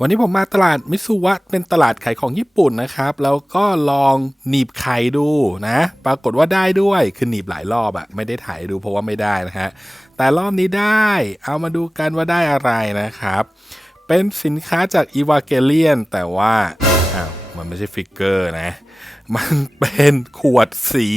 วันนี้ผมมาตลาดมิซูวะเป็นตลาดขายของญี่ปุ่นนะครับ แล้วก็ลองหนีบไข่ดูนะ ปรากฏว่าได้ด้วย คือหนีบหลายรอบอะไม่ได้ถ่ายดูเพราะว่าไม่ได้นะฮะ แต่รอบนี้ได้ เอามาดูกันว่าได้อะไรนะครับ เป็นสินค้าจาก e v a g e l i o n แต่ว่าอ้าวมันไม่ใช่ฟิกเกอร์นะ มันเป็นขวดสี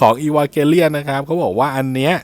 ของ e v a g e l i o n นนะครับเขาบอกว่าอันเนี้ย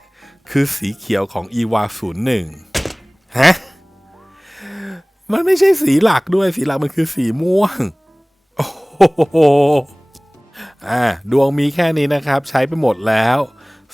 คือสีเขียวของ e v a 01ฮะ มันไม่ใช่สีหลักด้วยสีหลักมันคือสีม่วง โอ้โหอ่าดวงมีแค่นี้นะครับ ใช้ไปหมดแล้ว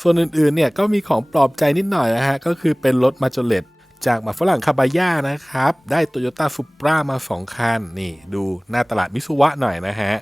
ส่วนอื่นๆเนี่ยก็มีของปลอบใจนิดหน่อยนะฮะ ก็คือเป็นรถมาจเลตจากหมาฝรั่งคาบาย่านะครับ ได้โตโยต้า u ุปรามา 2 คัน นี่ ดูหน้าตลาดมิสุวะหน่อยนะฮะ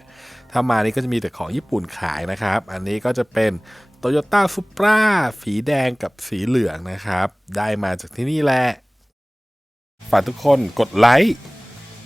ถ้ามานี่ก็จะมีแต่ของญี่ปุ่นขายนะครับ อันนี้ก็จะเป็นโตโยต้า u ุปราสีแดงกับสีเหลืองนะครับ ได้มาจากที่นี่แหละ ฝากทุกคนกดไลค์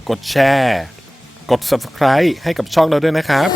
กดแชร์ กด Subscribe ให้กับช่องเราด้วยนะครับ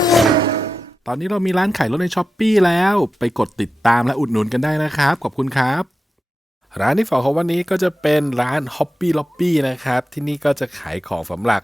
ตอนนี้เรามีร้านขายรถในช้อปปีแล้ว ไปกดติดตามและอุดหนุนกันได้นะครับ ขอบคุณครับ ร้านที่สองของวันนี้ก็จะเป็นร้าน Hobby Lobby นะครับ ที่นี่ก็จะขายของสำหรับ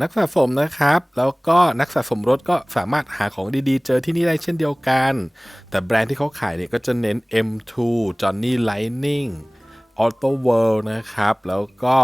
นักสะสมนะครับ แล้วก็นักสะสมรถก็สามารถหาของดีๆ เจอที่นี่ได้เช่นเดียวกัน แต่แบรนด์ที่เขาขายเนี่ยก็จะเน้น M2 Johnny Lightning Auto World นะครับ แล้วก็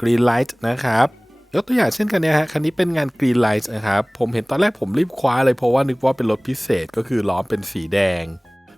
Green Light นะครับยกตัวอย่างเช่นกันเนี่ยฮะคันนี้เป็นงาน Green Light นะครับ ผมเห็นตอนแรกผมรีบคว้าเลยเพราะว่านึกว่าเป็นรถพิเศษก็คือล้อมเป็นสีแดง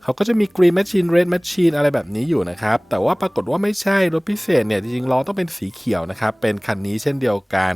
เขาก็จะมี Green Machine Red Machine อะไรแบบนี้อยู่นะครับ แต่ว่าปรากฏว่าไม่ใช่รถพิเศษเนี่ย จริงๆล้อต้องเป็นสีเขียวนะครับ เป็นคันนี้เช่นเดียวกัน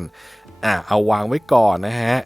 อะเอาวางไว้ก่อนนะฮะ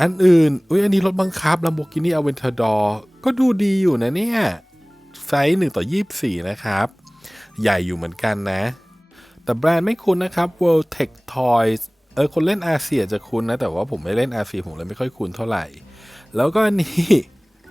อันอื่น อุ้ยอันนี้รถบังคับ Lamborghini Aventador ก็ดูดีอยู่นะเนี่ย ไซส์1ต่อ24 นะครับ ใหญ่อยู่เหมือนกันนะ แต่แบรนด์ไม่คุ้นนะครับ World Tech Toys เออคนเล่นอาเซียจะคุ้นนะ แต่ว่าผมไม่เล่นอาเซียผมเลยไม่ค่อยคุ้นเท่าไหร่ แล้วก็อันนี้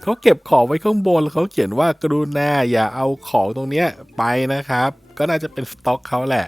เขาเก็บของไว้ข้างบนแล้วเขาเขียนว่ากรุณาอย่าเอาของตรงเนี้ยไปนะครับ ก็น่าจะเป็นสต็อกเขาแหละ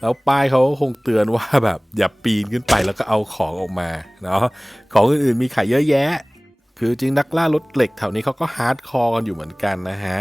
แล้วป้ายเขาก็คงเตือนว่าแบบอย่าปีนขึ้นไปแล้วก็เอาของออกมาเนาะของอื่นๆมีขายเยอะแยะ คือจริงนักล่ารถเหล็กแถวนี้เขาก็ฮาร์ดคอร์กันอยู่เหมือนกันนะฮะ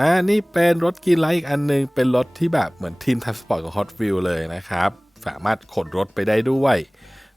อ่านี่เป็นรถกินไลท์อีกอันหนึง เป็นรถที่แบบเหมือนทีมทัพสปอร์ตของ Hot Wheel เลยนะครับ สามารถขนรถไปได้ด้วย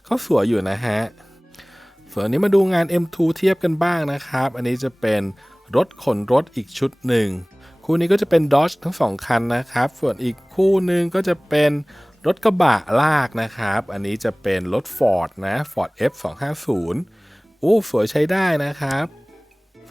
เขาสวยอยู่นะฮะ ส่วนนี้มาดูงาน M2 เทียบกันบ้างนะครับ อันนี้จะเป็นรถขนรถอีกชุดหนึ่ง คู่นี้ก็จะเป็น Dodge ทั้งสองคันนะครับ ส่วนอีกคู่หนึ่งก็จะเป็นรถกระบะลากนะครับ อันนี้จะเป็นรถ Ford นะ Ford F250 โอ้สวยใช้ได้นะครับ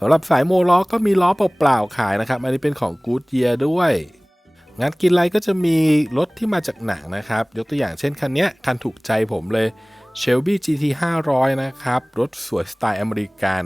สำหรับสายโมล้อก็มีล้อเปล่าๆขายนะครับ อันนี้เป็นของ Goodyear ด้วย งานกินไรก็จะมีรถที่มาจากหนังนะครับ ยกตัวอย่างเช่นคันนี้คันถูกใจผมเลย Shelby GT 500 นะครับ รถสวยสไตล์อเมริกัน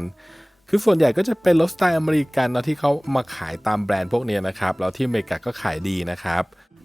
คือส่วนใหญ่ก็จะเป็นรถสไตล์อเมริกันเนาะที่เขามาขายตามแบรนด์พวกนี้นะครับ แล้วที่อเมริกาก็ขายดีนะครับ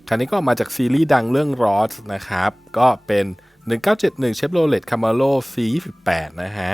คันนี้ก็มาจากซีรีส์ดังเรื่อง r o s นะครับ ก็เป็น 1971 Chevrolet Camaro C28 นะฮะ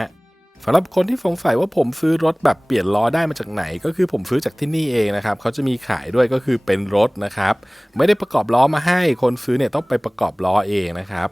สำหรับคนที่สงสัยว่าผมซื้อรถแบบเปลี่ยนล้อได้มาจากไหน ก็คือผมซื้อจากที่นี่เองนะครับเขาจะมีขายด้วยก็คือเป็นรถนะครับ ไม่ได้ประกอบล้อมาให้คนซื้อเนี่ยต้องไปประกอบล้อเองนะครับ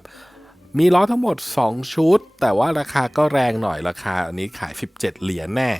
มีล้อทั้งหมด 2 ชุด แต่ว่าราคาก็แรงหน่อยราคาอันนี้ขาย 17 เหรียญแน่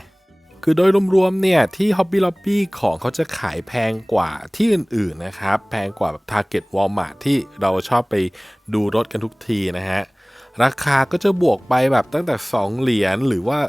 คือโดยรวมๆเนี่ยที่ Hobby Lobby ของเขาจะขายแพงกว่าที่อื่นๆนะครับ แพงกว่าแบบ Target Walmart ที่เราชอบไปดูรถกันทุกทีนะฮะ ราคาก็จะบวกไปแบบตั้งแต่ 2 เหรียญหรือว่า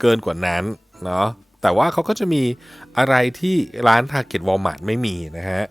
เกินกว่านั้นเนาะแต่ว่าเขาก็จะมีอะไรที่ร้าน Target Walmart ไม่มีนะฮะ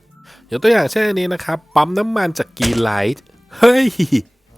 ยกตัวอย่างเช่นอันนี้นะครับ ปั๊มน้ำมันจาก Green Light เฮ้ย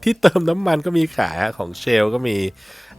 ที่เติมน้ำมันก็มีขายของเชลก็มี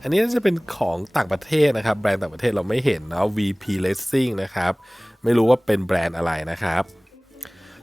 อันนี้จะเป็นของต่างประเทศนะครับ แบรนด์ต่างประเทศเราไม่เห็นเนาะ VP Racing นะครับ ไม่รู้ว่าเป็นแบรนด์อะไรนะครับ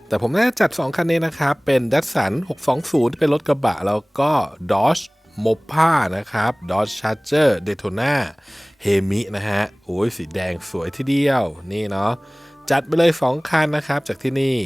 แต่ผมน่าจะจัด 2 คันนี้นะครับ เป็น d a t s u n 620ที่เป็นรถกระบะ แล้วก็ Dodge Mopa นะครับ Dodge Charger Daytona Hemi นะฮะโอ้ยสีแดงสวยทีเดียว นี่เนาะจัดไปเลย 2 คันนะครับ จากที่นี่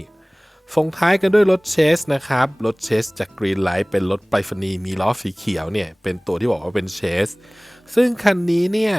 ส่งท้ายกันด้วยรถเชสนะครับ รถเชสจาก Green Light เป็นรถไปรษณีย์มีล้อสีเขียวเนี่ย เป็นตัวที่บอกว่าเป็นเชส ซึ่งคันนี้เนี่ย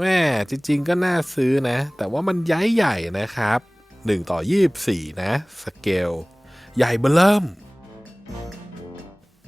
แม่จริง ๆ ก็น่าซื้อนะ แต่ว่ามันย้ายใหญ่นะครับ 1 ต่อ 24 นะ สเกล ใหญ่เบ้อเริ่ม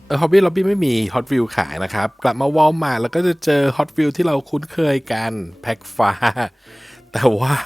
เออ Hobby Lobby ไม่มี Hot Wheel ขายนะครับ กลับมาวอลมาแล้วก็จะเจอ Hot Wheel ที่เราคุ้นเคยกัน แพ็คฟ้า แต่ว่า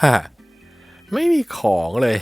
ไม่มีของเลย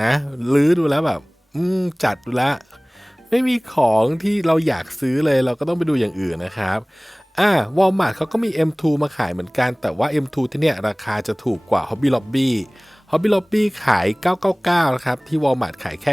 นะลื้อดูแล้วแบบ อืม จัดดูแล้วไม่ไม่มีของที่เราอยากซื้อเลยเราก็ต้องไปดูอย่างอื่นนะครับอ่าวอลมาร์ทเขาก็มี M2 มาขายเหมือนกัน แต่ว่า M2 ที่เนี่ยราคาจะถูกกว่า Hobby Lobby Hobby Lobby ขาย 999 นะครับ ที่ Walmart ขายแค่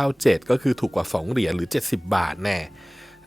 797 ก็คือถูกกว่า 2 เหรียญหรือ 70 บาทแน่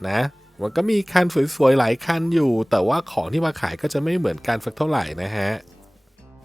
นะมันก็มีคันสวยๆ หลายคันอยู่ แต่ว่าของที่มาขายก็จะไม่เหมือนกันสักเท่าไหร่นะฮะ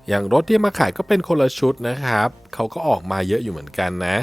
อย่างรถที่มาขายก็เป็นคนละชุดนะครับ เขาก็ออกมาเยอะอยู่เหมือนกันนะ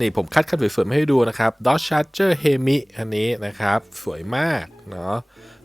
นี่ผมคัดคันสวยๆมาให้ดูนะครับ Dodge Charger Hemi อันนี้นะครับ สวยมากเนาะ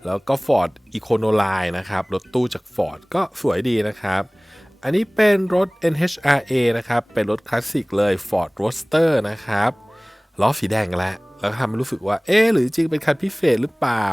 แล้วก็ Ford Econoline นะครับ รถตู้จาก Ford ก็สวยดีนะครับ อันนี้เป็นรถ NHRA นะครับ เป็นรถคลาสสิกเลย Ford Roadster นะครับล้อสีแดงแล้วแล้วทำให้รู้สึกว่า เอ๊หรือจริงเป็นคันพิเศษหรือเปล่า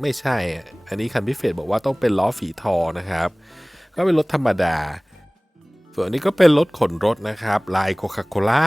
ไม่ใช่ อันนี้คันพิเศษบอกว่าต้องเป็นล้อฝีทอนะครับ ก็เป็นรถธรรมดา ส่วนนี้ก็เป็นรถขนรถนะครับ ลายโคคาโคล่า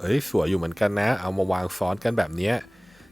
เอ้ยสวยอยู่เหมือนกันนะ เอามาวางซ้อนกันแบบนี้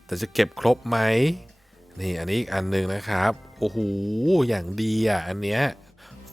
แต่จะเก็บครบไหม นี่อันนี้อีกอันหนึ่งนะครับ โอ้โห อย่างดีอะ อันเนี้ย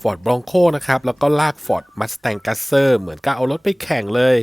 Ford Bronco นะครับ แล้วก็ลาก Ford Mustang g u s s e r เหมือนกับเอารถไปแข่งเลย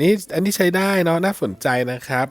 นี่อันนี้ใช้ได้เนาะน่าสนใจนะครับ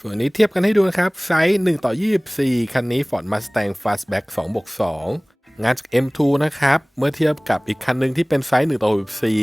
ส่วนนี้เทียบกันให้ดูนะครับ ไซส์1ต่อ 24 คันนี้ Ford Mustang Fastback 2บวก2งานจาก M2 นะครับ เมื่อเทียบกับอีกคันหนึ่งที่เป็นไซส์1ต่อ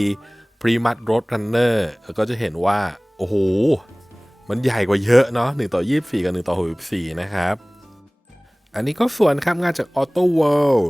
64 Primus Road Runner แล้วก็จะเห็นว่า โอ้โห มันใหญ่กว่าเยอะเนาะ1ต่อ 24 กับ1ต่อ 64 นะครับอันนี้ก็ส่วนครับงานจาก Auto World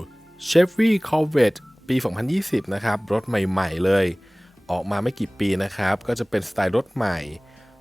Chevy Corvette ปี 2020 นะครับ รถใหม่ๆเลย ออกมาไม่กี่ปีนะครับ ก็จะเป็นสไตล์รถใหม่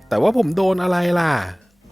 แต่ว่าผมโดนอะไรล่ะ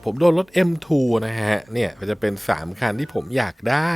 ผมโดนรถ M2 นะฮะ เนี่ยจะเป็น 3 คันที่ผมอยากได้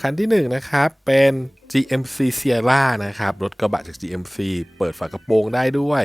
คันที่ 1 นะครับ เป็น GMC Sierra นะครับ รถกระบะจาก GMC เปิดฝากระโปรงได้ด้วย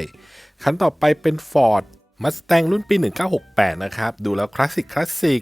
คันต่อไปเป็น Ford Mustang รุ่นปี 1968 นะครับ ดูแล้วคลาสสิกคลาสสิก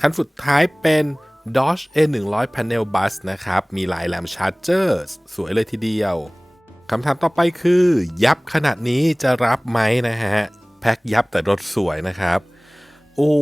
คันสุดท้ายเป็น Dodge A100 Panel Bus นะครับ มีลายแหลมชาร์เจอร์สวยเลยทีเดียวคำถามต่อไปคือ ยับขนาดนี้จะรับไหมนะฮะ แพ็คยับแต่รถสวยนะครับ โอ้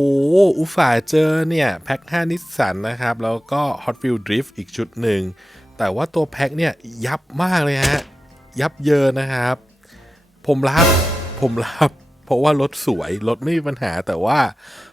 อุตส่าเจอเนี่ย แพ็ค5นิสสันนะครับ แล้วก็ Hot Wheel Drift อีกชุดหนึ่ง แต่ว่าตัวแพ็คเนี่ย ยับมากเลยฮะ ยับเยินนะครับ ผมรับ ผมรับ เพราะว่ารถสวย รถไม่มีปัญหาแต่ว่า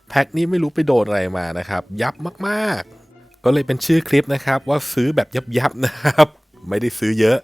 แพ็คนี้ไม่รู้ไปโดนอะไรมานะครับ ยับมากๆ ก็เลยเป็นชื่อคลิปนะครับว่าซื้อแบบยับๆนะครับ ไม่ได้ซื้อเยอะ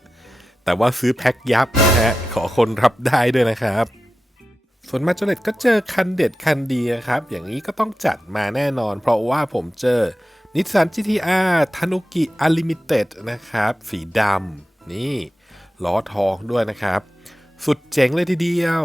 แต่ว่าซื้อแพ็คยับนะฮะขอคนรับได้ด้วยนะครับ ส่วนมาจเลตก็เจอคันเด็ดคันดีนะครับ อย่างนี้ก็ต้องจัดมาแน่นอน เพราะว่าผมเจอนิสสัน GTR ทานุกิ Unlimited นะครับ สีดำนี่ล้อทองด้วยนะครับ สุดเจ๋งเลยทีเดียว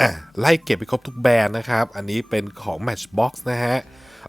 อะไล่เก็บไปครบทุกแบรนด์นะครับ อันนี้เป็นของ Matchbox นะฮะ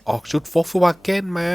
ออกชุด Volkswagen มา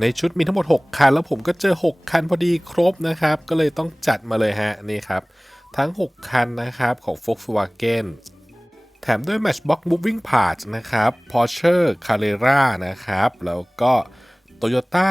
ในชุดมีทั้งหมด 6 คัน แล้วผมก็เจอ 6 คันพอดีครบนะครับ ก็เลยต้องจัดมาเลยฮะ นี่ครับ ทั้ง 6 คันนะครับของ Volkswagen แถมด้วย Matchbox Moving Parts นะครับ Porsche Carrera นะครับ แล้วก็ Toyota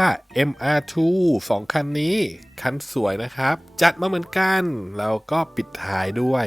MR2 2 คันนี้ คันสวยนะครับ จัดมาเหมือนกัน แล้วก็ปิดท้ายด้วย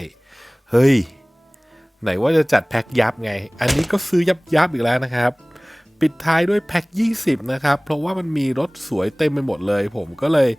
เฮ้ย ไหนว่าจะจัดแพ็คยับไง อันนี้ก็ซื้อยับยับอีกแล้วนะครับ ปิดท้ายด้วยแพ็ค 20 นะครับ เพราะว่ามันมีรถสวยเต็มไปหมดเลย ผมก็เลย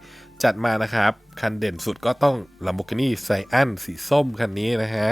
จัดมานะครับ คันเด่นสุดก็ต้อง Lamborghini Sian สีส้มคันนี้นะฮะ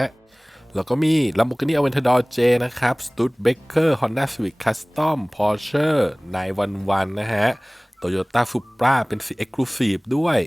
แล้วก็มี Lamborghini Aventador J นะครับ Studebaker Honda Civic Custom Porsche 911 นะฮะ Toyota Supra เป็นสี Exclusive ด้วย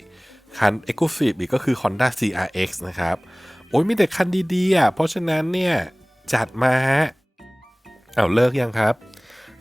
คัน Exclusive อีกก็คือ Honda CRX นะครับ โอ้ยมีแต่คันดีๆอะเพราะฉะนั้นเนี่ย จัดมาฮะเอาเลิกยังครับ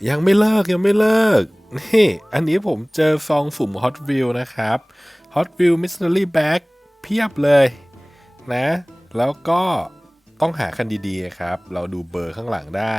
ยังไม่เลิกยังไม่เลิก นี่ อันนี้ผมเจอซองสุ่ม Hot Wheel นะครับ Hot Wheel Mystery Bag เพียบเลยนะ แล้วก็ต้องหาคันดีๆครับ เราดูเบอร์ข้างหลังได้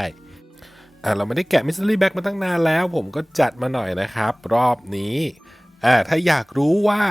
อ่าเราไม่ได้แกะ Mystery Bag มาตั้งนานแล้ว ผมก็จัดมาหน่อยนะครับ รอบนี้อ่าถ้าอยากรู้ว่า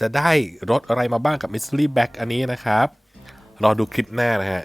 จะได้รถอะไรมาบ้างกับ Mystery Bag อันนี้นะครับ รอดูคลิปหน้านะฮะ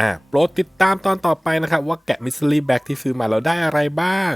อ่าโปรดติดตามตอนต่อไปนะครับ ว่าแกะมิสซิลี่แบ็กที่ซื้อมาเราได้อะไรบ้าง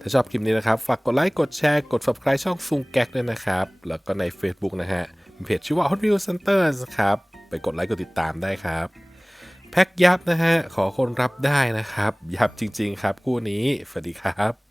ถ้าชอบคลิปนี้นะครับ ฝากกดไลค์ กดแชร์ กด subscribe ช่องซุงแก๊กด้วยนะครับ แล้วก็ใน Facebook นะฮะมีเพจชื่อว่า Hot Wheels Center ครับ ไปกดไลค์ กดติดตามได้ครับ แพ็กยับนะฮะ ขอคนรับได้นะครับ ยับจริง ๆ ครับคู่นี้ สวัสดีครับ